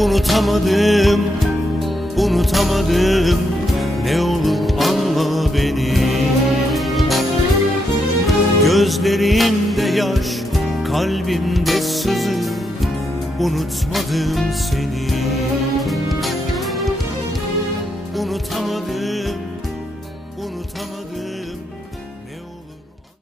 Unutamadım, unutamadım. Ne olur anla beni. Gözlerimde yaş, kalbimde sızı. Unutmadım seni. Unutamadım, unutamadım.